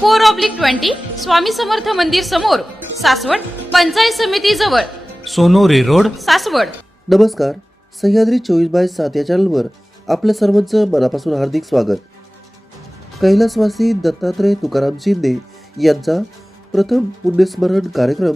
four oblique twenty Swami Samarth मंदिर समोर सासवड पंचायत समिती जवळ. सोनोरी रोड. सासवड. नमस्कार. सह्याद्री चोवीस बाय सात या चॅनलवर आपल्या सर्वांचं मनापासून हार्दिक स्वागत. कैलासवासी दत्तात्रय तुकाराम शिंदे यांचा प्रथम पुण्यस्मरण कार्यक्रम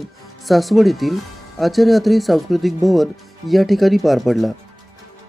सासवड येथील आचार्यात्री सांस्कृतिक भवन या ठिकाणी पार पडला.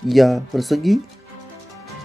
या प्रसंगी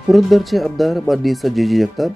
पुरंदरचे आमदार माननीय संजयजी जगताप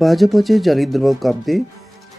भाजपचे जालिंद्रभाऊ Kamate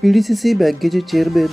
P D C C बँकेचे चेअरमॅन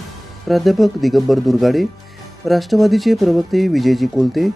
प्राध्यापक दिगंबर दुर्गाडे राष्ट्रवादीचे प्रवक्ते विजयजी कोलते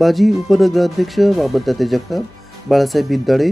माजी उपनगराध्यक्ष वामनताते जगताप बाळासाहेब बिंदाडे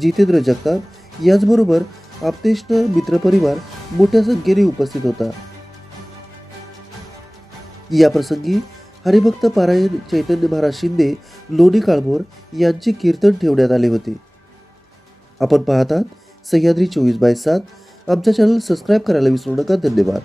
जितेंद्र जगताप याचबरोबर आपतेष्ट मित्रपरिवार मोठ्या संख्येने उपस्थित होता. या प्रसंगी हरिभक्त पारायण चैतन्य महाराज शिंदे लोणी काळभोर यांचे कीर्तन ठेवण्यात आले होते. आपण पाहतात सह्याद्री चोवीस बाय सात. आमचा चॅनल सबस्क्राईब करायला विसरू नका. धन्यवाद.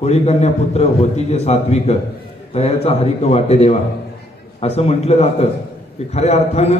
कोळीकन्या पुत्र होती जे सात्विक तयाचा हरिक वाटे देवा असं म्हटलं जातं की खऱ्या अर्थानं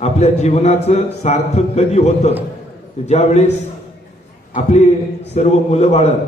आपल्या जीवनाचं सार्थक कधी होतं? ज्यावेळेस आपली सर्व मुलं बाळं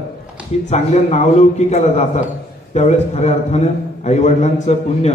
ही चांगल्या नावलौकिकाला जातात त्यावेळेस खऱ्या अर्थानं आईवडिलांचं पुण्य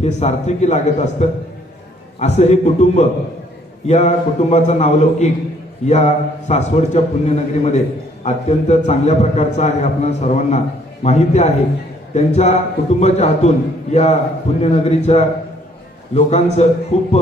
हे सार्थकी लागत असतं. असं हे कुटुंब या कुटुंबाचा नावलौकिक या सासवडच्या पुण्यनगरीमध्ये अत्यंत चांगल्या प्रकारचा आहे आपल्या सर्वांना माहिती आहे. त्यांच्या कुटुंबाच्या हातून या पुण्यनगरीच्या लोकांचं खूप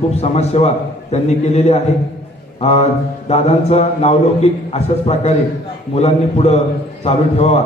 खूप समाजसेवा त्यांनी केलेली आहे. दादांचा नावलौकिक अशाच प्रकारे मुलांनी पुढं चालू ठेवावा.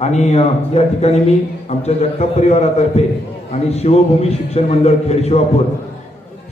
आणि या ठिकाणी मी आमच्या जगताप परिवारातर्फे आणि शिवभूमी शिक्षण मंडळ खेड शिवापूर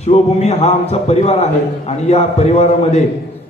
शिवभूमी हा आमचा परिवार आहे आणि या परिवारामध्ये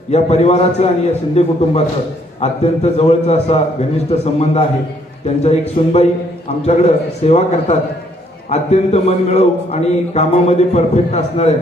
या परिवाराचं आणि या शिंदे कुटुंबाचं अत्यंत जवळचा असा घनिष्ठ संबंध आहे. त्यांच्या एक सुनबाई आमच्याकडं सेवा करतात. अत्यंत मनमिळव आणि कामामध्ये परफेक्ट असणाऱ्या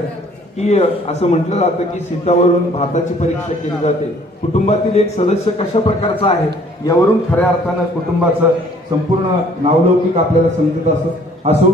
की असं म्हटलं जातं की सीतावरून भाताची परीक्षा केली जाते. कुटुंबातील एक सदस्य कशा प्रकारचा आहे यावरून खऱ्या अर्थानं कुटुंबाचं संपूर्ण नावलौकिक आपल्याला समजत असो असो.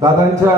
दादांच्या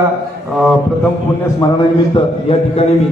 प्रथम पुण्यस्मरणानिमित्त या ठिकाणी मी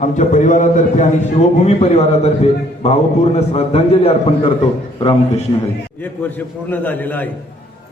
आमच्या परिवारातर्फे आणि शिवभूमी परिवारातर्फे भावपूर्ण श्रद्धांजली अर्पण करतो. रामकृष्ण हरी. एक वर्ष पूर्ण झालेलं आहे.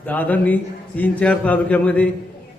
दादांनी तीन चार तालुक्यामध्ये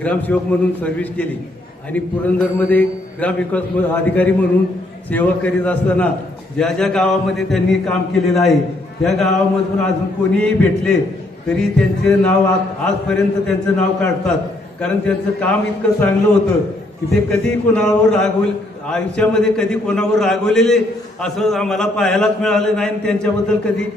ग्रामसेवक म्हणून सर्व्हिस केली आणि पुरंदरमध्ये ग्रामविकास म- अधिकारी म्हणून सेवा करीत असताना ज्या ज्या गावामध्ये त्यांनी काम केलेलं आहे त्या गावामधून अजून कोणीही भेटले तरी त्यांचे नाव आज आजपर्यंत त्यांचं नाव काढतात. कारण त्यांचं काम इतकं चांगलं होतं की ते कधी कोणावर रागवले आयुष्यामध्ये कधी कोणावर रागवलेले असं आम्हाला पाहायलाच मिळालं नाही आणि त्यांच्याबद्दल कधी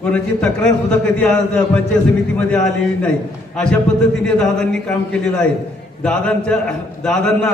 कोणाची तक्रार सुद्धा कधी आज पंचायत समितीमध्ये आलेली नाही. अशा पद्धतीने दादांनी काम केलेलं आहे. दादांच्या दादांना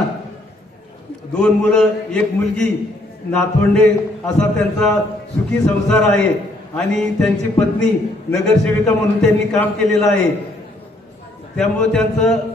दोन मुलं एक मुलगी नातवंडे असा त्यांचा सुखी संसार आहे आणि त्यांची पत्नी नगरसेविका म्हणून त्यांनी काम केलेलं आहे. त्यामुळे त्यांचं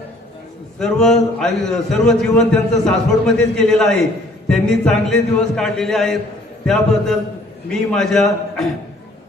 सर्व आयु- सर्व जीवन त्यांचं सासवडमध्येच केलेलं आहे. त्यांनी चांगले दिवस काढलेले आहेत. त्याबद्दल मी माझ्या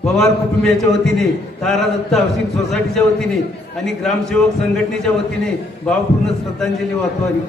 पवार कुटुंबियाच्या वतीने तारा दत्त हाऊसिंग सोसायटीच्या वतीने आणि ग्रामसेवक संघटनेच्या वतीने भावपूर्ण श्रद्धांजली वाहतो आणि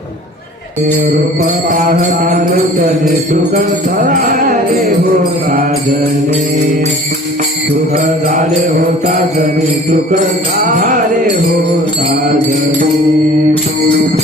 सुख झाले हो साजने सुख झाले हो साजने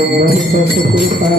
Cristo Jesús para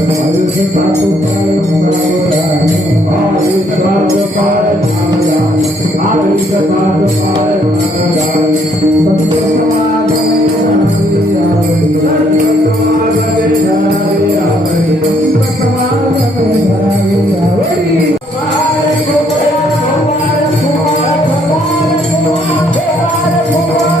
glória, com glória.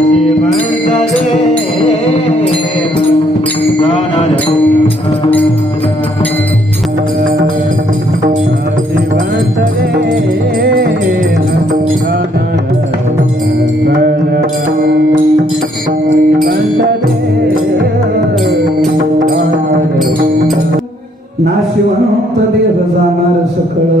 नाशिवंत देह जाणार सकळ.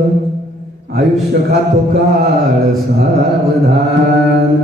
आयुष्य खातो काळ सावधान.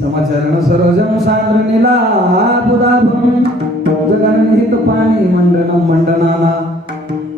समाचरण सर्वजन सांद्रणीला बुधाभम जगणहित पाणी मंडनम मंडनाना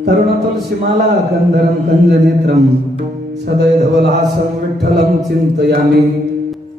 तरुण तुलसीमाला कंदरम कंजनेत्रम. सदय धवलहासम विठ्ठलम चिंतयामी.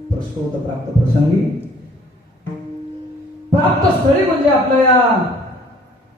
प्रसोद प्राप्त प्रसंगी. प्राप्त स्थळी म्हणजे आपल्या या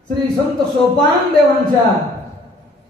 श्री संत सोपान देवांच्या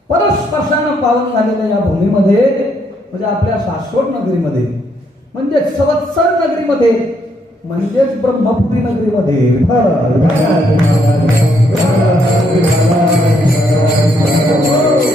परस्पर्शानं पावन झालेल्या या भूमीमध्ये म्हणजे आपल्या शाश्वत नगरीमध्ये म्हणजे सवत्सर नगरीमध्ये म्हणजेच ब्रह्मपुरी नगरीमध्ये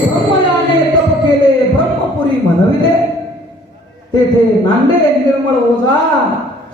ब्रह्मयाने तप केले ब्रह्मपुरी म्हणविले तेथे नांदे निर्मळ ओझा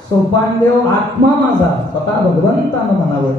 सोपानदेव आत्मा माझा स्वतः भगवंतानं म्हणावं.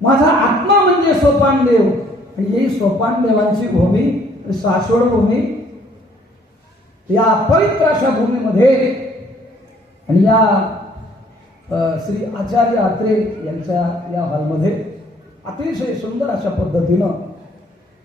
माझा आत्मा म्हणजे सोपान देव आणि ही सोपान देवांची भूमी शाश्वत भूमी या पवित्र अशा भूमीमध्ये आणि या श्री आचार्य आत्रे यांच्या या हॉलमध्ये अतिशय सुंदर अशा पद्धतीनं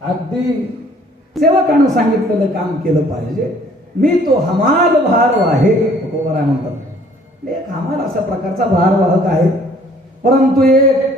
अगदी सेवकानं सांगितलेलं काम केलं पाहिजे. मी तो हमाल भार आहे तुकोबारा म्हणतात. एक हमाल अशा प्रकारचा भारवाहक आहे. परंतु एक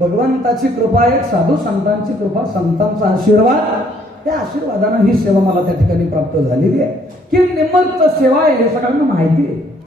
भगवंताची कृपा एक साधू संतांची कृपा संतांचा आशीर्वाद. त्या आशीर्वादानं ही सेवा मला त्या ठिकाणी प्राप्त झालेली आहे. की निमंत सेवा आहे हे सगळ्यांना माहिती आहे.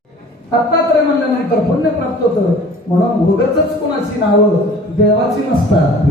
दत्तात्रय म्हणल्यानंतर पुण्य प्राप्त होतं. म्हणून उगच कोणाची नावं देवाची नसतात.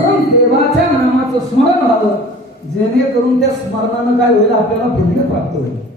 म्हणून देवाच्या नामाचं स्मरण व्हावं. जेणेकरून त्या स्मरणानं काय होईल? आपल्याला पुण्य प्राप्त होईल.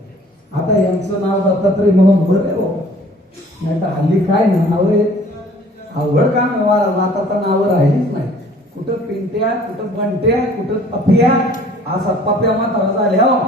आता यांचं नाव दत्तात्रय म्हणून बरं हो. नाही तर हल्ली काय नाव आहे? अवघड का आहे नाव नावं राहिलीच नाही. कुठं पिंट्या कुठं बंट्या कुठं पपिया असा पप्या म्हातारा झाल्या हो.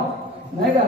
नाही का?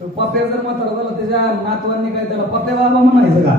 तो पप्या जर म्हातारा झाला त्याच्या नातवांनी काय त्याला पप्या बाबा म्हणायचं का?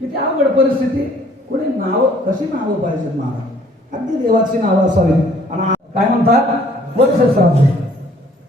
किती अवघड परिस्थिती. कोणी नाव कशी नावं पाहिजेत महाराज अगदी देवाची नावं असावी. आणि काय म्हणतात? वर्ष श्राद्ध.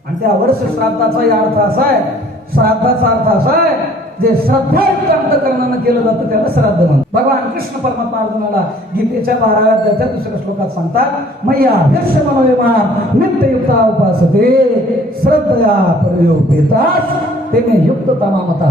आणि त्या वर्ष श्राद्धाचा अर्थ असा आहे श्राद्धाचा अर्थ असा आहे. जे श्रद्धायुक्त अंतकरणानं केलं जातं त्याला श्राद्ध म्हणतात. भगवान कृष्ण परमात्मा अर्जुनाला गीतेच्या बाराव्या अध्यायाच्या दुसऱ्या श्लोकात सांगतात मैया अभ्यक्ष मनोविमान नित्ययुक्ता उपासते श्रद्धया प्रयोपेतास त्याने युक्त तमामत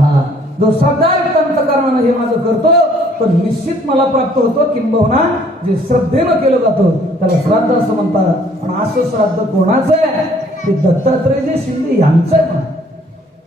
जो श्रद्धायुक्त अंतकरणानं हे माझं करतो तो निश्चित मला प्राप्त होतो किंबहुना जे श्रद्धेनं केलं जातं त्याला श्राद्ध असं म्हणतात. पण असं श्राद्ध कोणाचं आहे? ते दत्तात्रयजी शिंदे यांचं आहे.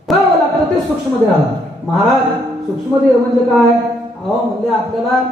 करावं लागतं ते सूक्ष्म आला. महाराज सूक्ष्म देह म्हणजे काय? अहो म्हणजे आपल्याला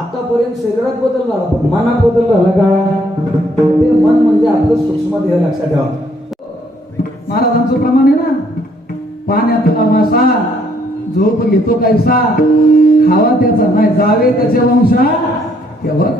आतापर्यंत शरीरात बदल झाला पण मनात बदल झाला का ते मन म्हणजे आपलं सूक्ष्म देह लक्षात ठेवा. महाराजांचं प्रमाण आहे ना? पाण्यातला मासा झोप घेतो कैसा खावा त्याचा नाही जावे त्याच्या वंशा तेव्हा.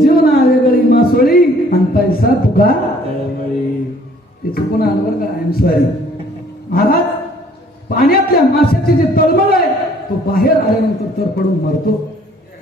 जीवना वेगळी मासोळी आणि पैसा तुका ते चुकून आलं बरं का? आय एम सॉरी महाराज पाण्यातल्या माशाची जी तळमळ आहे तो बाहेर आल्यानंतर तर पडून मरतो.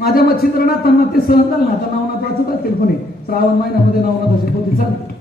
माझ्या मच्छिंद्रनाथांना ते सहन झालं ना आता नवनाथाचं तर कोणी? श्रावण महिन्यामध्ये नवनाथाची पोती चालते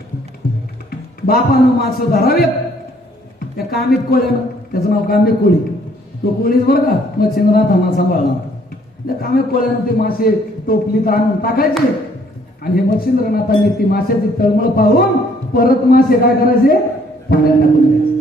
बापानं मास धरावेत. त्या कामिक कोळ्यानं त्याचं नाव कामिक कोळी. तो कोळीच बरं का मच्छिंद्रनाथांना सांभाळणार त्या कामिक कोळ्यानं ते मासे टोपलीत आणून टाकायचे. आणि हे मच्छिंद्रनाथांनी ती माशाची तळमळ पाहून परत मासे काय करायचे? पाण्यात टाकून द्यायचे.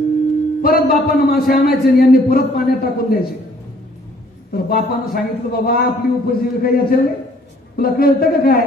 परत बापानं मासे आणायचे आणि यांनी परत पाण्यात टाकून द्यायचे. तर बापानं सांगितलं बाबा आपली उपजीविका याच्यावर तुला कळतं का काय?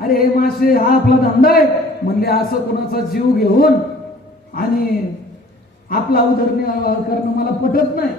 अरे हे मासे हा आपला धंदा आहे. म्हणले असं कोणाचा जीव घेऊन आणि आपला उदरनिर्वाह करणं मला पटत नाही.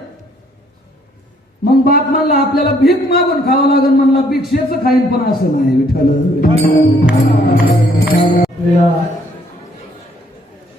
मग बाप म्हणला आपल्याला भीक मागून खावं लागेल. म्हणला भिक्षेच खाईन पण असं नाही विठ्ठल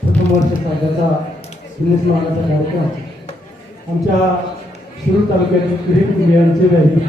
प्रथम वर्ष साध्याचा दिनेशमानाचा कार्यक्रम. आमच्या शिरूर तालुक्यातील पिढी कुटुंबियांचे व्याही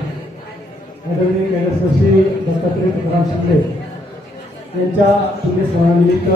आदरणीय कैलासवर्षी दत्तात्रय तुकाराम शिंदे यांच्या पुण्यस्मरणानिमित्त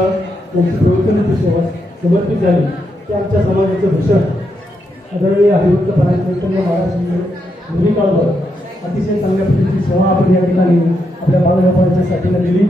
त्यांची प्रवचनाची सेवा समर्पित झाली. ते आमच्या समाजाचं भूषण आदरणीय हरिभक्त परायण चैतन्य महाराज शिंदे काळभर अतिशय चांगल्या पद्धतीची सेवा आपण या ठिकाणी आपल्या बाळगापाच्या साठीला दिली.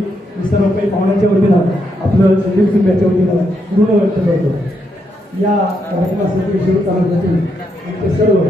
सर्व काही पाहुण्याच्या वतीनं आपलं संदीप कुटुंबाच्या वतीनं पूर्ण व्यक्त करतो. या कार्यक्रमासाठी सुरू तालुक्यातील आमचे सर्व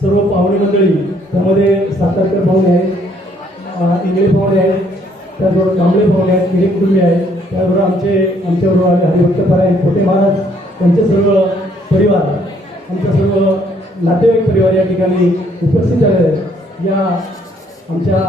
सर्व पाहुणे मंडळी त्यामध्ये सातारकर पाहुणे आहेत इंगळे पाहुणे आहेत त्याचबरोबर कांबळे पाहुणे आहेत किरे कुटुंबी आहेत त्याबरोबर आमचे आमच्याबरोबर आले हरिभक्त परायण खोटे महाराज त्यांचे सर्व परिवार आमच्या सर्व नातेवाईक परिवार या ठिकाणी उपस्थित झाले आहेत. या आमच्या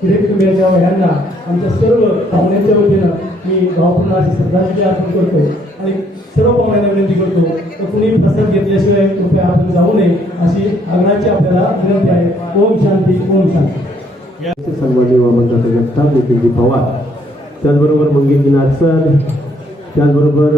किडे कुटुंबियांच्या वह्यांना आमच्या सर्व पाहुण्यांच्या वतीनं मी भावपूर्ण अशी श्रद्धांजली अर्पण करतो आणि सर्व पाहुण्यांना विनंती करतो तर कुणी प्रसाद घेतल्याशिवाय कृपया आपण जाऊ नये अशी आग्रहाची आपल्याला विनंती आहे. ओम शांती ओम शांती. सन्मान्य वामनदादा जगताप नितीनजी पवार. त्याचबरोबर मंगेशजी नागसर त्याचबरोबर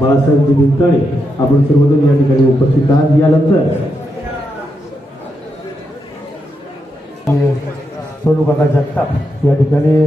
बाळासाहेबजी निमताळे आपण सर्वजण या ठिकाणी उपस्थित आहात. यानंतर सोनू काका जगताप या ठिकाणी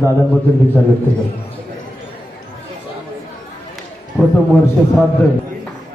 दादांबद्दल विचार व्यक्त करतो प्रथम वर्ष श्राद्ध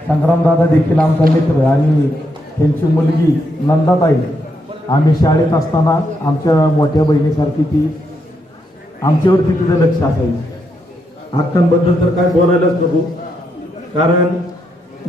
संग्रामदादा देखील आमचा मित्र आणि त्यांची मुलगी नंदाताई. आम्ही शाळेत असताना आमच्या मोठ्या बहिणीसारखी ती आमच्यावरती तिचं लक्ष असायचं. हक्कांबद्दल तर काय बोलायलाच नको. कारण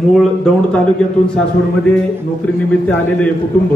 मूळ दौंड तालुक्यातून सासवडमध्ये नोकरीनिमित्त आलेले कुटुंब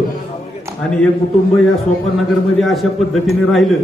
आणि हे कुटुंब या सोपाननगरमध्ये अशा पद्धतीने राहिलं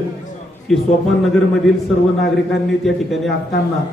की सोपाननगरमधील सर्व नागरिकांनी त्या ठिकाणी आखताना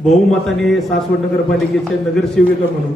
बहुमताने सासवड नगरपालिकेचे नगरसेविका म्हणून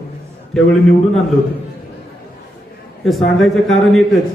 त्यावेळी निवडून आणलं होतं. हे सांगायचं कारण एकच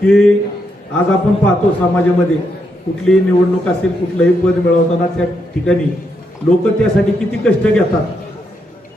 की आज आपण पाहतो समाजामध्ये कुठलीही निवडणूक असेल कुठलंही पद मिळवताना त्या ठिकाणी लोक त्यासाठी किती कष्ट घेतात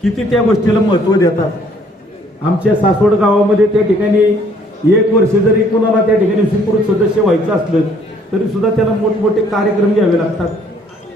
किती त्या गोष्टीला महत्त्व देतात. आमच्या सासवड गावामध्ये त्या ठिकाणी एक वर्ष जरी कोणाला त्या ठिकाणी स्वीकृत सदस्य व्हायचं असलं तरी सुद्धा त्याला मोठमोठे कार्यक्रम घ्यावे लागतात.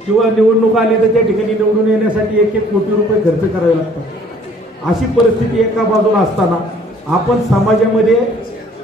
किंवा निवडणूक आली तर त्या ठिकाणी निवडून येण्यासाठी एक एक कोटी रुपये खर्च करावे लागतात. अशी परिस्थिती एका बाजूला असताना आपण समाजामध्ये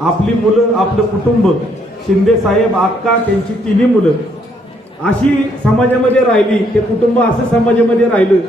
आपली मुलं आपलं कुटुंब शिंदे साहेब अक्का त्यांची तिन्ही मुलं अशी समाजामध्ये राहिली ते कुटुंब असं समाजामध्ये राहिलं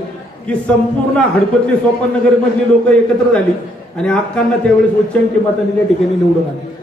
की संपूर्ण हडपतली सोपानगर लोक एकत्र झाली. आणि अक्कांना त्यावेळेस उच्चांकी मताने त्या ठिकाणी निवडून आले.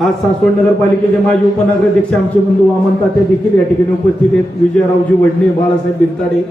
आज सासवड नगरपालिकेचे माजी उपनगराध्यक्ष आमचे बंधू वामन तात्या देखील या ठिकाणी उपस्थित आहेत. विजयरावजी वडणे बाळासाहेब बिंताडे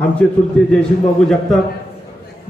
आमचे चुलते जयसिंग बाबू जगताप.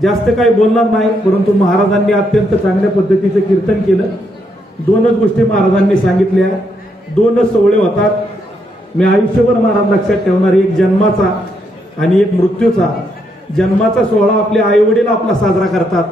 जास्त काही बोलणार नाही परंतु महाराजांनी अत्यंत चांगल्या पद्धतीचं कीर्तन केलं. दोनच गोष्टी महाराजांनी सांगितल्या. दोनच सवळे होतात. मी आयुष्यभर महाराज लक्षात ठेवणार एक जन्माचा आणि एक मृत्यूचा. जन्माचा सोहळा आपले आईवडील आपला साजरा करतात.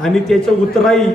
आणि त्याच्या उतराई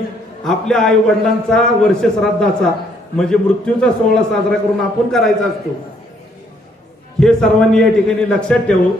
आपल्या आई वडिलांचा वर्ष श्राद्धाचा म्हणजे मृत्यूचा सोहळा साजरा करून आपण करायचा असतो. हे सर्वांनी या ठिकाणी लक्षात ठेवू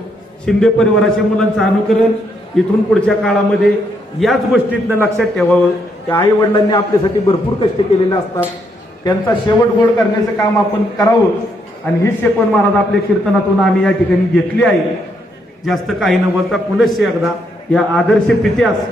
शिंदे परिवाराच्या मुलांचं अनुकरण इथून पुढच्या काळामध्ये याच गोष्टीतनं लक्षात ठेवावं की आई वडिलांनी आपल्यासाठी भरपूर कष्ट केलेले असतात. त्यांचा शेवट गोड करण्याचं काम आपण करावं. आणि ही शेकवण महाराज आपल्या कीर्तनातून आम्ही या ठिकाणी घेतली आहे. जास्त काही न बोलता पुनश्च एकदा या आदर्श इतिहास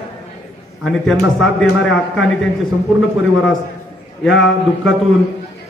आणि त्यांना साथ देणाऱ्या अक्का आणि त्यांच्या संपूर्ण परिवारास या दुःखातून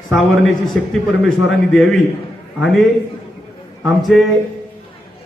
सावरण्याची शक्ती परमेश्वरांनी द्यावी. आणि आमचे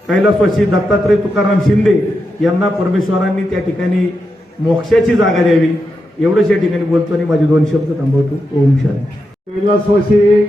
कैलासवासी दत्तात्रय तुकाराम शिंदे यांना परमेश्वरांनी त्या ठिकाणी मोक्षाची जागा द्यावी. एवढंच या ठिकाणी बोलतो आणि माझे दोन शब्द थांबवतो. ओम शांती. कैलासवासी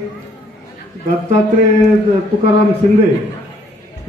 दत्तात्रय तुकाराम शिंदे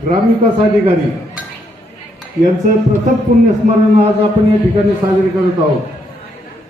ग्रामविकास अधिकारी. यांचं प्रथम पुण्यस्मरण आज आपण या ठिकाणी साजरे करत आहोत.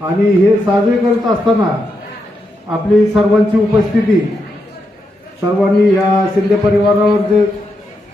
आणि हे साजरे करत असताना आपली सर्वांची उपस्थिती सर्वांनी या शिंदे परिवारावर जे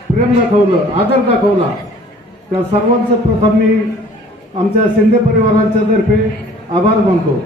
प्रेम दाखवलं आदर दाखवला त्या सर्वांचं प्रथम मी आमच्या शिंदे परिवारांच्या तर्फे आभार मानतो.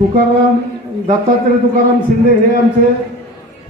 तुकाराम दत्तात्रय तुकाराम शिंदे हे आमचे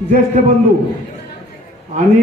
ज्येष्ठ बंधू आणि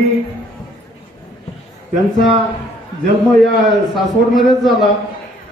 त्यांचा जन्म या सासवडमध्येच झाला.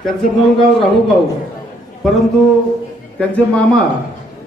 त्यांचं मूळ गाव राहुगाव परंतु त्यांचे मामा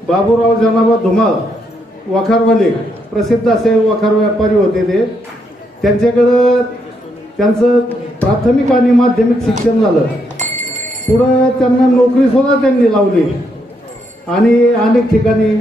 बाबूराव जनाबा धुमाळ वखारवाले प्रसिद्ध असे वखार व्यापारी होते ते. त्यांच्याकडं त्यांचं प्राथमिक आणि माध्यमिक शिक्षण झालं. पुढं त्यांना नोकरीसुद्धा त्यांनी लावली. आणि अनेक ठिकाणी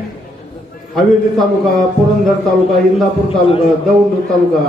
हवेली तालुका पुरंदर तालुका इंदापूर तालुका दौंड तालुका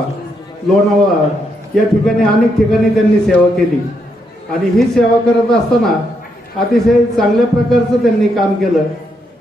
लोणावळा या ठिकाणी अनेक ठिकाणी त्यांनी सेवा केली. आणि ही सेवा करत असताना अतिशय चांगल्या प्रकारचं त्यांनी काम केलं.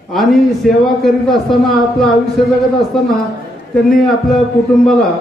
आणि सेवा करीत असताना आपलं आयुष्य जगत असताना त्यांनी आपल्या कुटुंबाला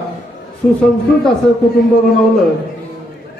सुसंस्कृत असं कुटुंब बनवलं.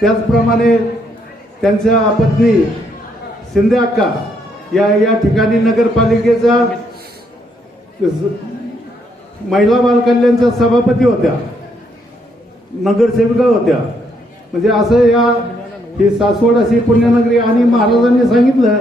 त्याचप्रमाणे त्यांच्या पत्नी शिंदे अक्का या या ठिकाणी नगरपालिकेचा महिला बालकल्याणच्या सभापती होत्या. नगरसेविका होत्या. म्हणजे असं या ही सासवड अशी पुण्यनगरी आणि महाराजांनी सांगितलं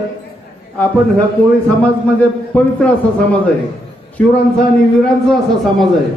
आपण ह्या कोळी समाज म्हणजे पवित्र असा समाज आहे. शिवरांचा आणि वीरांचा असा समाज आहे.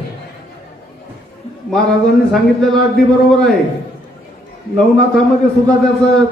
महाराजांनी सांगितलेलं अगदी बरोबर आहे. नवनाथामध्ये सुद्धा त्याचं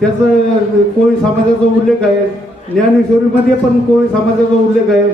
त्याचं कोळी समाजाचा उल्लेख आहे. ज्ञानेश्वरीमध्ये पण कोळी समाजाचा उल्लेख आहे.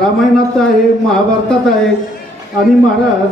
रामायणात आहे महाभारतात आहे. आणि महाराज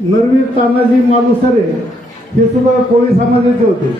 नरवीर तानाजी मालुसरे हे सुद्धा कोळी समाजाचे होते.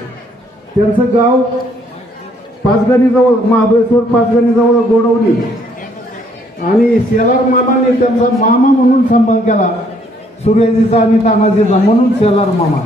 त्यांचं गाव पाचगणीजवळ महाबळेश्वर पाचगणीजवळ गोडवली. आणि शेलार मामाने त्यांचा मामा म्हणून सांभाळ केला सूर्याजीचा आणि तानाजीचा म्हणून शेलार मामा.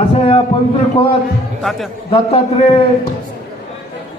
अशा या पवित्र कुळात दत्तात्रय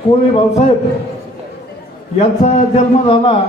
कोळी भाऊसाहेब यांचा जन्म झाला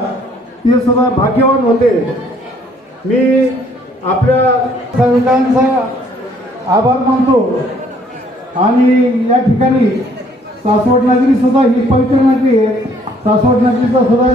ते सुद्धा भाग्यवान होते. मी आपल्या सगळ्यांचा आभार मानतो. आणि या ठिकाणी सासवड नगरी सुद्धा ही पवित्र नगरी आहे. सासवड नगरीचा सुद्धा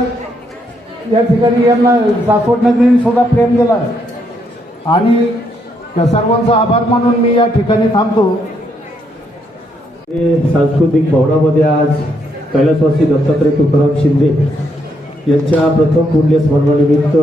या ठिकाणी यांना सासवड नगरीने सुद्धा प्रेम दिला आणि त्या सर्वांचा आभार मानून मी या ठिकाणी थांबतो. हे सांस्कृतिक भवनामध्ये आज कैलासवासी दत्तात्रय तुकाराम शिंदे यांच्या प्रथम पुण्यस्मरणानिमित्त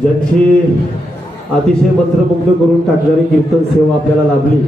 ज्यांची अतिशय मंत्रमुग्ध करून टाकणारी कीर्तन सेवा आपल्याला लाभली.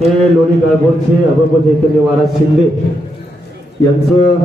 ते लोणी गाळबोरचे अभंग चैतन्य महाराज शिंदे यांचं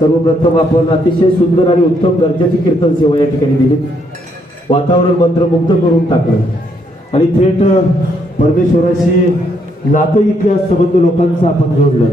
सर्वप्रथम आपण अतिशय सुंदर आणि उत्तम दर्जाची कीर्तन सेवा या ठिकाणी दिली. वातावरण मंत्रमुग्ध करून टाकलं. आणि थेट परमेश्वराशी नातं इथल्या संबंध लोकांचं आपण जोडलं.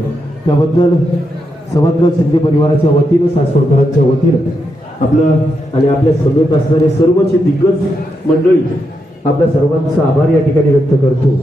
त्याबद्दल संबंध शिंदे परिवाराच्या वतीनं सासवडकरांच्या वतीनं आपलं आणि आपल्या समेत असणारे सर्वचे दिग्गज मंडळी आपल्या सर्वांचा आभार या ठिकाणी व्यक्त करतो.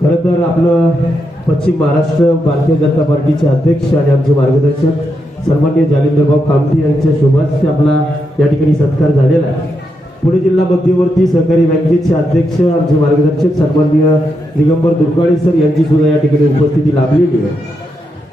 खरं तर आपलं पश्चिम महाराष्ट्र भारतीय जनता पार्टीचे अध्यक्ष आणि आमचे मार्गदर्शक सन्मान्य जालिंदरभाऊ कामठी यांच्या शुभास्ते आपला या ठिकाणी सत्कार झालेला आहे. पुणे जिल्हा मध्यवर्ती सहकारी बँकेचे अध्यक्ष आमचे मार्गदर्शक सन्मान्य दिगंबर दुर्गाळे सर यांची सुद्धा या ठिकाणी उपस्थिती लाभलेली आहे.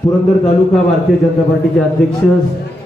पुरंदर तालुका भारतीय जनता पार्टीचे अध्यक्ष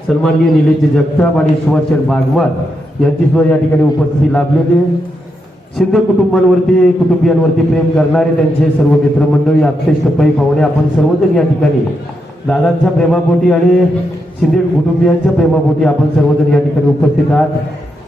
सन्माननीय निलेश जगताप आणि सुभाषचंद्र बागवाल यांची सुद्धा या ठिकाणी उपस्थिती लाभलेली शिंदे कुटुंबांवरती कुटुंबियांवरती प्रेम करणारे त्यांचे सर्व मित्रमंडळी आप्तेष्ट पै पाहुणे आपण सर्वजण या ठिकाणी दादांच्या प्रेमापोटी आणि शिंदे कुटुंबियांच्या प्रेमापोटी आपण सर्वजण या ठिकाणी उपस्थित आहात.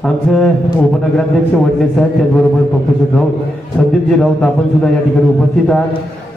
आमचे उपनगराध्यक्ष वडले साहेब त्याचबरोबर प्रोफेसर राऊत संदीपजी राऊत आपण सुद्धा या ठिकाणी उपस्थित आहात.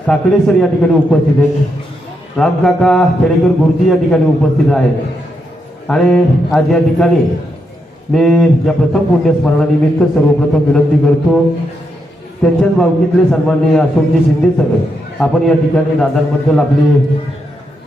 काकडे सर या ठिकाणी उपस्थित आहेत. रामकाका खेडेकर गुरुजी या ठिकाणी उपस्थित आहेत. आणि आज या ठिकाणी मी या प्रथम पुण्यस्मरणानिमित्त सर्वप्रथम विनंती करतो. त्यांच्याच बाबतीतले सन्माननीय अशोकजी शिंदे सर आपण या ठिकाणी दादांबद्दल आपले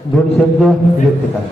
दोन शब्द व्यक्त करा.